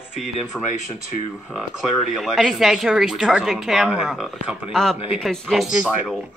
feed information to uh, Clarity Elections. decided to is restart the camera, A, a company uh, because this is Scytl,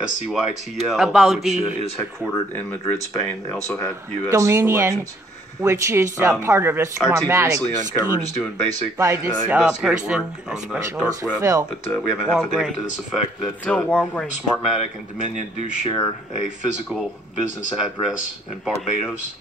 S-C-Y-T-L, about which the uh, is headquartered in Madrid, Spain. They also had U.S. Dominion, elections. which is uh, Um, part of the Our team Smartmatic recently uncovered just doing basic by this, uh, uh, person, on the dark web, Phil but uh, we have an Walgrave. affidavit to this effect that Phil Smartmatic and Dominion do share a physical business address in Barbados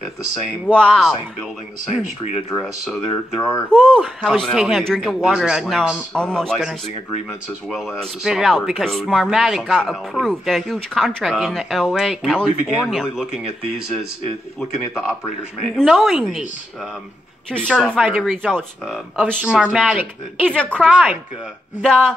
at the same Wow. the same building, the same street address. So there there are Whew, I was taking a drink in of water, and now I'm almost uh, gonna licensing agreements as well as Spit it out because Smartmatic got approved, a huge contract in the LA, We, California. we began really looking at these as it, looking at the operator's manual. Knowing for these, um, to these certify the results um, of Smartmatic is a crime. like, uh, the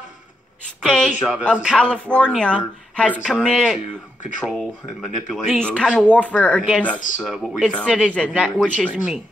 state of California has committed to control and manipulate these votes, kind of warfare against that's, uh, what we its citizens, that which is things. me.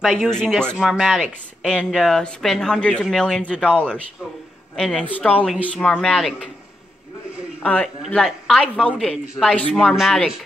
By using the? Smartmatics and uh, spend hundreds of millions of dollars and installing Smartmatic. Uh, like I voted by Smartmatic,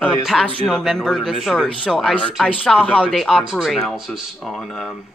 Uh, uh, yes, past did up in November the third. So I, I saw how they operate. Analysis on um,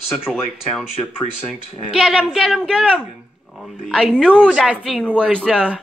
Central Lake Township precinct. in- Get in get 'em, get on I knew that thing was uh,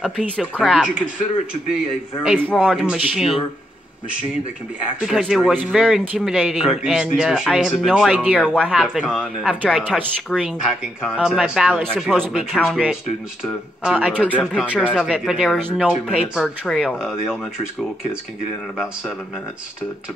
a piece of And crap Would you consider it to be a very A fraud machine. machine that can be accessed because it was very intimidating, Correct. And these uh, I have no idea what happened and, after I uh, touched screen. Uh, my ballot supposed to be counted. Students to, to, Uh, I took some pictures of it, but there was no two minutes. paper trail. The elementary school kids can get in in about seven minutes to, to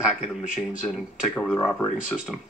hack into the machines and take over their operating system.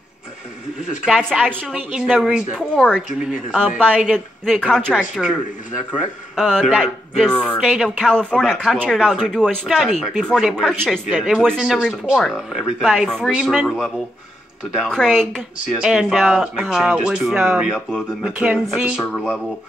This That's actually in the report uh, by the, the contractor security. Isn't that correct? uh, There- that there the are state of California contracted out to do a study before they or ways you can purchased it. It was in the systems, report uh, by from the Freeman. level to download Craig, CSV and, files, uh, make uh, changes was, to them, uh, and re-upload them at the, at the server level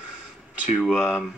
to, um,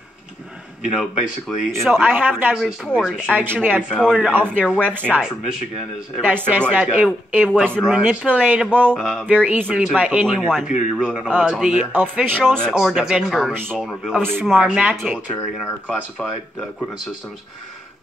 you know, basically. So I have that report. Actually, I pulled it off their website. From Michigan is every, that says that it, it was manipulatable Um, very easily by put one in your anyone. computer, you really Uh, the officials that's- or the vendors of vulnerability, in the Smartmatic. military and our classified uh, equipment systems.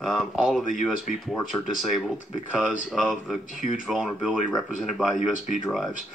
Um, all of the USB ports are disabled because of the huge vulnerability represented by USB drives.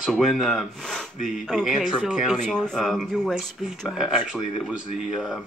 So when uh, the, the Okay, Antrim so County, it's all from um, actually, it was the uh,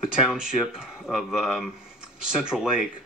the township of um, Central Lake.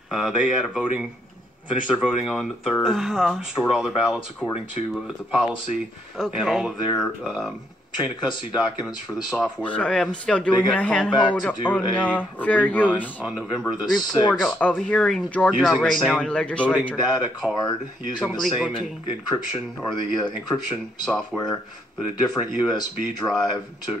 Uh, they had a voting, finished their voting on the 3rd stored all their ballots according to uh, the policy, Uh-huh. Okay. and all of their um, chain of custody documents for the software. Sorry, I'm still doing a handhold back to do on uh, a fair use on November the report 6th of hearing Georgia using the right same now in voting data card, using the same en- encryption or the uh, encryption software, but a different USB drive to,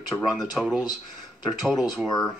to run the totals. Their totals were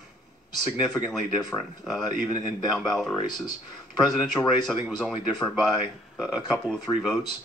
significantly different, uh, even in down ballot races. The Presidential race, I think, was only different by a, couple of three votes.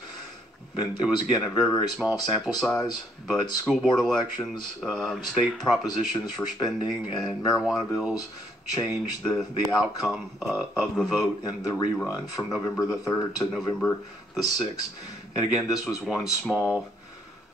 And it was again a very very small sample size, but school board elections, um, state propositions for spending, and marijuana bills changed the the outcome uh, of the vote in the rerun from November the third to November the sixth. And again, this was one small,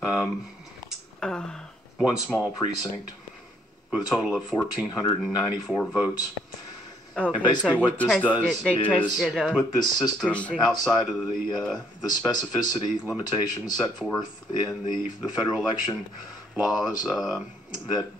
um, one small precinct with a total of fourteen hundred and ninety four votes. Okay, And basically, so what this does is a put this system outside of the uh, the specificity limitations set forth in the the federal election laws um, that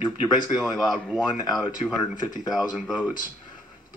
you're, you're basically only allowed one out of two hundred and fifty thousand votes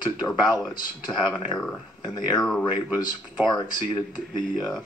to or ballots to have an error, and the error rate was far exceeded the uh,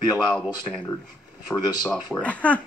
the allowable standard for this software.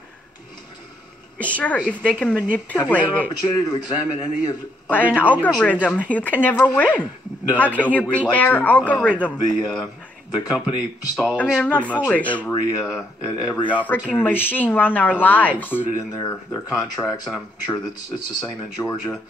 Sure, if they can manipulate Have you manipulate had an it opportunity to examine any of by other an algorithm, machines? you can never win. No, How can no, you beat like their to. Uh, algorithm? the uh, the company stalls I mean, I'm not pretty foolish. at every uh, at every opportunity. Freaking machine run our uh, lives. included in their their contracts, and I'm sure that it's, it's the same in Georgia.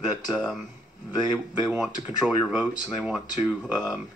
That um, they they want to control your votes, and they want to um,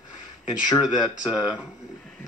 ensure that uh,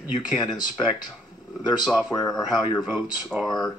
you can't inspect their software or how your votes are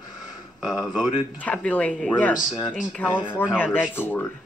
uh, voted Tabulated, where they're sent In and California, how they're that's stored.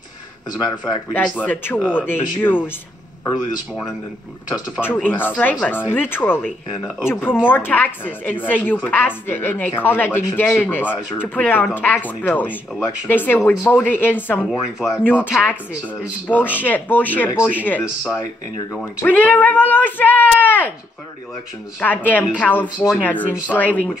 As a matter of fact, we that's just left the tool uh, they Michigan use. early this morning and testifying to the enslave us, night. literally, in, uh, to put more County, taxes, uh, and say you passed it, and they call that indebtedness to put it on on the tax 2020 bills. election They say we voted in some warning flag new and taxes. says, it's bullshit, um, bullshit, bullshit. this site and you're going to we need a revolution! so Clarity Elections. Goddamn uh, California is enslaving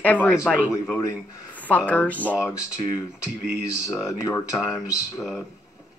everybody. Early voting Fuckers. uh, logs to TVs, uh, New York Times, uh,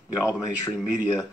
you know, all the mainstream media.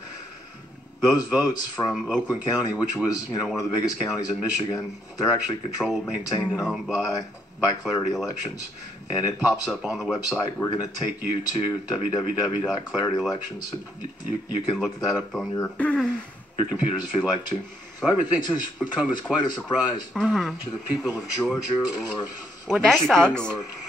Those votes from Oakland County, which was you know one of the biggest counties in Michigan, they're actually controlled, maintained, and owned by by Clarity Elections, and it pops up on the website. We're going to take you to www.clarityelections. And you, you, you can look that up on your your computers if you'd like to. So I would think this would come as quite a surprise to the people of Georgia or Mm-hmm. Well, that Michigan sucks. or that their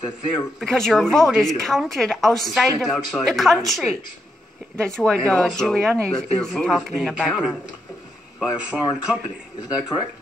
Because your vote is counted outside sent of outside the United country. States. That's what And uh, also Giuliani that is, their is vote talking being about. by a foreign company. Isn't that correct?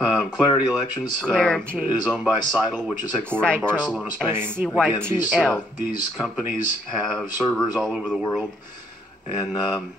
Um, Clarity Elections um, is owned by Scytl, which is headquartered in Barcelona, Spain. S-C-Y-T-L. Again, these, uh, these companies have servers all over the world, and um,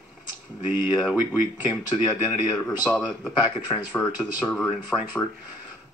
the uh, we, we came to the identity or saw the, the packet transfer to the server in Frankfurt.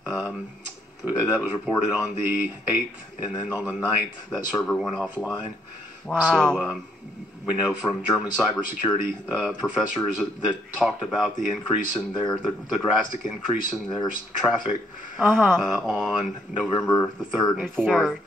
Um, that was reported on the 8th, and then on the 9th, that server went offline. Wow. So um, we know from German cybersecurity uh, professors that, that talked about the increase in their the, the drastic increase in their traffic uh on November the third and fourth.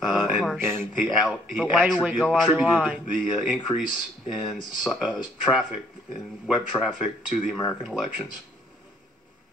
Uh, Of and, course. and he out he But why do we attribu- go out of attributed the uh, increase in uh, traffic in web traffic to the American elections.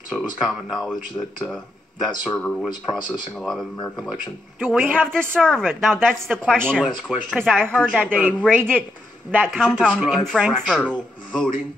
So it was common knowledge that uh, that server was processing a lot of American election. Do we have to serve it? Now that's the question. One last question. Because I heard Could you, that they uh, raided that compound in describe Frankfurt, fractional voting.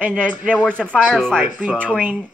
and that there was a firefight if, um, between.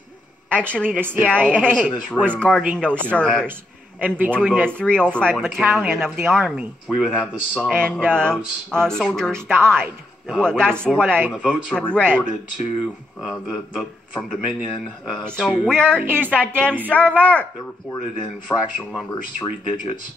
actually, the all of us CIA in this was guarding those you know, servers, and between the 305 battalion of the army, We would have the sum and of the uh, in uh, this soldiers room. died. Uh, well, the that's what I when the votes are have read. reported to uh, the, the from Dominion. Uh, So where the- is that damn media, server? They're reported in fractional numbers, three digits.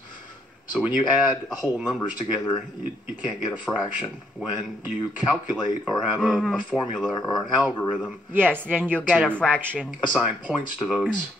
So when you add whole numbers together, you, you can't get a fraction. When you calculate or have Mm-hmm. a, a formula or an algorithm Yes, then you get a fraction. assign points to votes,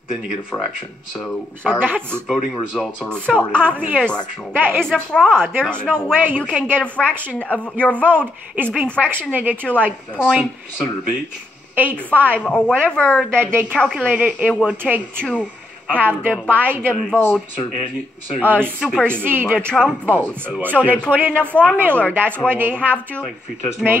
then you get a fraction. So, So our that's voting results are So reported in obvious. fractional That is a fraud. There's no whole way you can get a fraction of your vote is being fractionated to like point Senator Beach. eight five or whatever that they calculated it will take to have the Biden vote Senator, you- Senator, uh, you need to speak into supersede the Trump votes. So they put in a formula. That's why they have to for your testimony.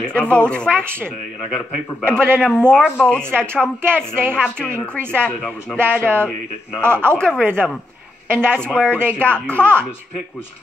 make the vote fraction. election day, And I got a paper ballot. But then the more votes that Trump gets, they have to increase that said I was number that uh, uh, algorithm, and that's where they got caught. Ms. Pick was t-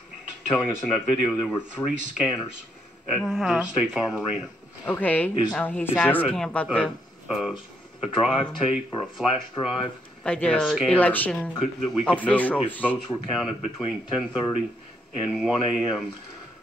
telling us in that video there were three scanners at the State Farm Arena. Okay, Is, uh, he's asking about the a, a drive tape or a flash drive By the scanner election could, that we could know officials. if votes were counted between 10:30 and 1 a.m.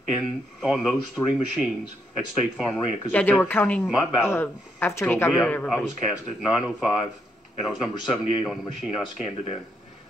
in on those three machines at State Farm Arena. Because Yeah, they were counting, my ballot uh, after they told got me rid of I, I everybody. was cast at 9:05 and I was number 78 on the machine I scanned it in.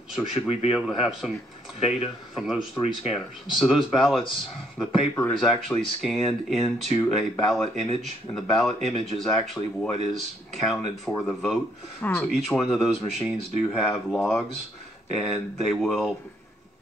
So should we be able to have some data from those three scanners? So those ballots, the paper is actually scanned into a ballot image, and the ballot image is actually what is counted for the vote. So each one of those machines do have logs, and they will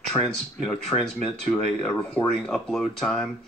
trans, you know, transmit to a, a reporting upload time.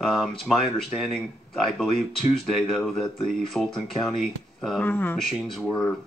Um, it's my understanding, I believe Tuesday though, that the Fulton County um, machines were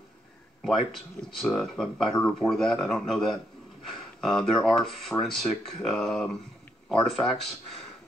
wiped. It's uh, I heard a report of that. I don't know that. Uh, there are forensic um, artifacts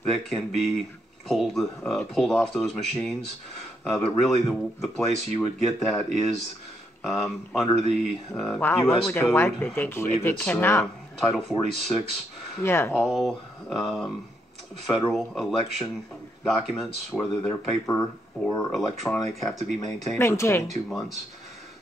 that can be pulled uh, pulled off those machines, uh, but really the the place you would get that is um, under the uh, Wow, U.S. code. wipe it? They I believe they it's, cannot. Uh, Title 46. Yeah. All um, federal election documents, whether they're paper or electronic, have to be maintained, for Maintained. 22 months.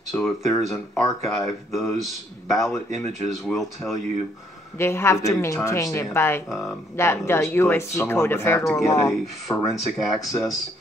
So if there is an archive, those ballot images will tell you They have the to maintain it by um, that the those, but USC someone code would of have to get law. a forensic access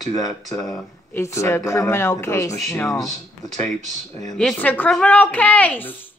to that. Uh, It's to that a data criminal case, no. The tapes and It's a criminal case.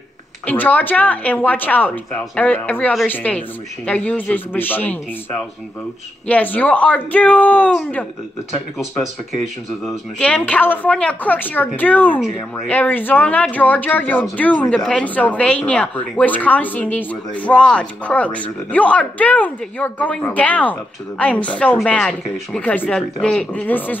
Ms. Pick, in Georgia, saying it could and watch out, 3,000 every, every other state in a states that uses could be about machines. 18,000 votes. Yes, you are doomed. The, the, the technical specifications of those machines. Damn are- California crooks, you're depending on their doomed. rate, Arizona, you know, Georgia, you're doomed. 3,000 an hour. If they're Pennsylvania, Wisconsin, with these with a, frauds, crooks. operator that knows You are doomed. You're going down. up to the I am so mad because would be 3,000 they, this is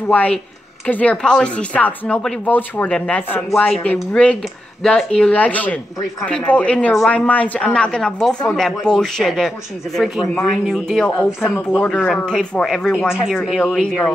why, because their policy Senator sucks. Nobody votes for them. That's Um, Mr. why they Chairman. rigged the election. comment, People I do have in their right minds are not Um, going to vote for that bullshit. said, The portions of it freaking Green New Deal, open of what we border, and pay for everyone here illegal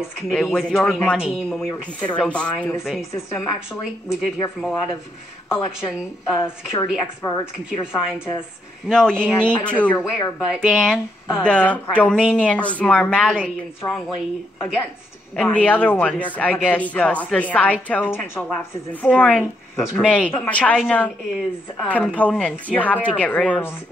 with your money. when we were considering so buying this stupid. new system. Actually, we did hear from a lot of election uh, security experts, computer scientists. No, you and need I don't know to if you're aware, but ban uh, the Democrats Dominion argued Smartmatic and strongly against And the other ones, due to their I guess, complexity, uh, cost, and potential lapses in foreign That's made But my China is um, components. You you're have to get rid of course,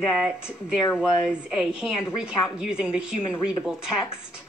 That there was a hand recount using the human readable text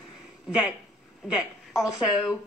that that also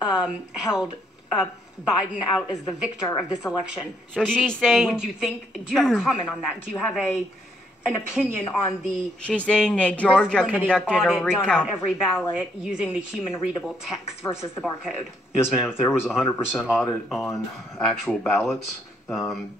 um, held uh, Biden out as the victor of this election. So Do you- she's saying- Would you think? Do you have a comment on that? Do you have a an opinion on the She's saying that Georgia conducted audit a done on recount. every ballot using the human readable text versus the barcode? Yes, ma'am. If there was a 100% audit on actual ballots, um,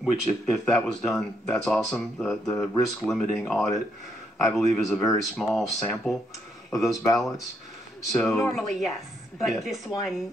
which if, if that was done, that's awesome. The, the risk limiting audit, I believe, is a very small sample of those ballots. So Normally, yes, but Yeah. this one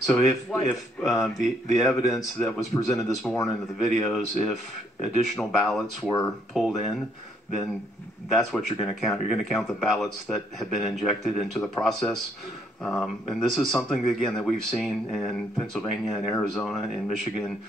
So if, if um, the, the evidence that was presented this morning, of the videos, if additional ballots were pulled in, then that's what you're going to count. You're going to count the ballots that have been injected into the process. Um, and this is something, again, that we've seen in Pennsylvania and Arizona and Michigan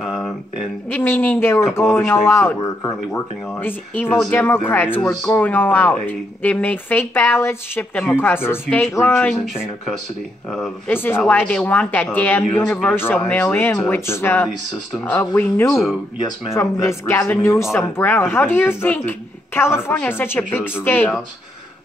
um, and Meaning they were going all out. we're currently working on. These evil is Democrats were going all out. They make fake ballots, ship them huge- across there the are huge state in lines. chain of custody of This is why they want that damn universal mail-in, that, uh, which, uh, these systems. uh, we knew So, yes, from this Gavin Newsom Brown. How do you think California, 100% such a big state.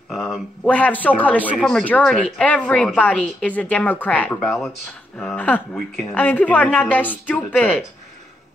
Um, will have so-called there a are ways to supermajority? Everybody is a Democrat. paper ballots. Um, we can. I mean, people are not that stupid.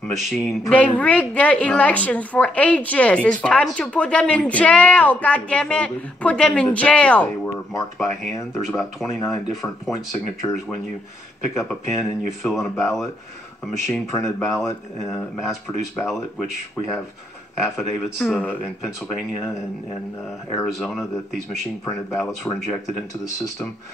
Machine. They rigged the elections for ages. It's time to put them in jail. God damn it. folded. Put We them in jail. They were marked by hand. There's about 29 different point signatures when you pick up a pen and you fill in a ballot, a machine printed ballot, a mass produced ballot, which we have affidavits Hmm. uh, in Pennsylvania and, and uh, Arizona that these machine printed ballots were injected into the system.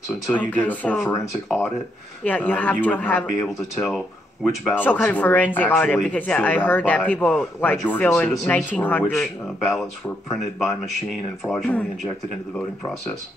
So until you did Okay, a full so- forensic audit, Yeah, you uh, have you to would have- not be able to tell which ballots So-called were forensic audit, actually because, yeah, filled I out heard that by, people, uh, like, Georgia fill in citizens or 1900. which uh, ballots were printed by machine and fraudulently Hmm. injected into the voting process.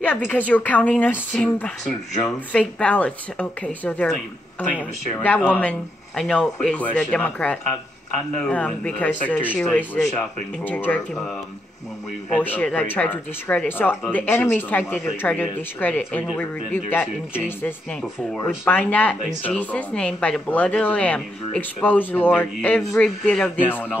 Yeah, because you're counting the same Senator Jones? fake ballots. Okay, so they're Thank you, thank you, uh, Mr. Chairman. that Um, woman I know Quick is the. Democrat. I, I, I know um, when because, uh, the Secretary she was, was, uh, shopping interjecting for um, when we bullshit I tried to discredit. So uh, the enemy's tactic to try to uh, discredit, and we rebuke that in Jesus' name. before We bind that in Jesus' name by the uh, blood of the Lamb. Expose, Lord, every bit of this now in all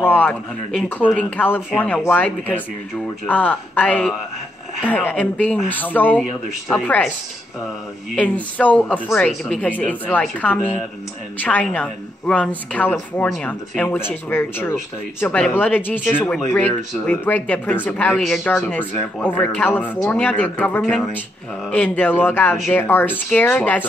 fraud, including California. Why? that we have Because here in Georgia, uh, I uh, how- am being so states, oppressed uh, and so afraid because Do you know it's like answer to commie that? And- and, uh, China and runs what is- what's California, and which is very true. So by the Uh, blood of Jesus, we break a- we break the principality of So, darkness example, over Arizona, California. The Maricopa government County, uh, in the in lookout, they are scared. That's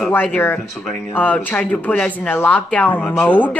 why they're uh, was- trying to put us in a lockdown mode.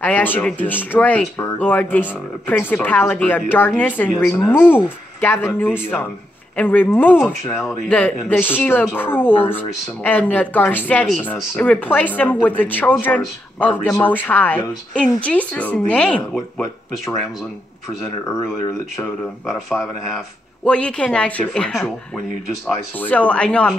I ask you to and- and destroy, Lord, this uh, principality of darkness and remove Gavin Newsom um, and remove functionality the, the, the Sheila Cruels very, very and the Garcettis and and- replace and, them uh, with the children far as my of the Most High. goes. In Jesus' So the, name. uh, what, what Mr. Ramsland presented earlier that showed uh, about a five and a half well, you can actually. differential when you just isolate. So I know I'm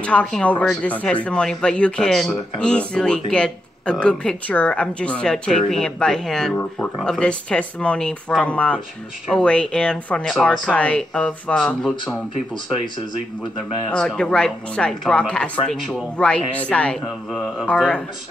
talking over this country. testimony, but you can uh, kind of the- the easily get a good um, picture. I'm just uh, taping it by we hand off of this testimony from uh, question, Mr. Chairman. 08 and from the So archive of. Uh, some looks on people's faces, even with their masks Uh, on. the right we were side about the broadcasting, right side. of, uh, of R- votes.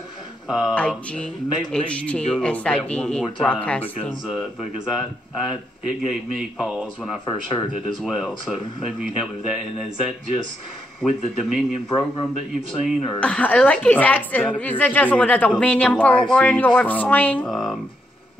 Um, IG, maybe, maybe you can go over that one HT, broadcasting. because uh, because I, I it gave me pause when I first heard it as well. So maybe you can help me with that. And is that just with the Dominion program that you've seen, or I like his Uh, accent. Is it just with the the- the Dominion program you're from, um,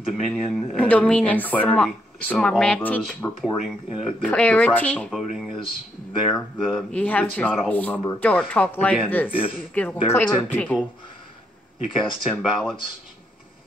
Dominion and, Dominion and Clarity. Smart- so all those reporting, you know, the, the fractional voting is there. The You have it's to not a whole number. Don't talk like Again, this. if there are ten people, you cast ten ballots.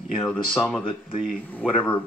You know the sum of the, the whatever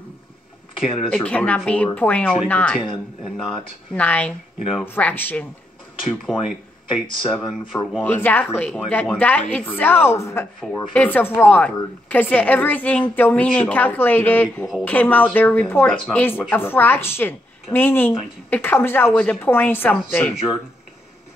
candidates It are cannot voting be for 0.09. should equal oh ten and not Nine you know fraction. two point eight seven for one. Exactly. That that for itself, other, for it's a fraud. Because everything Dominion should all, you know, calculated came numbers, out. Their report is a fraction, meaning it comes out with a point Senator something, Jordan?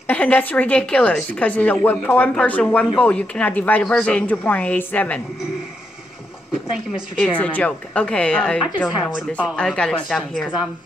and that's ridiculous. Because we it's a one one person, one vote. You cannot divide a person So- into point eight seven. Thank you, Mr. Chairman. It's a joke. Okay, Um, I, I just don't have know what some this. follow-up I gotta questions stop here. because I'm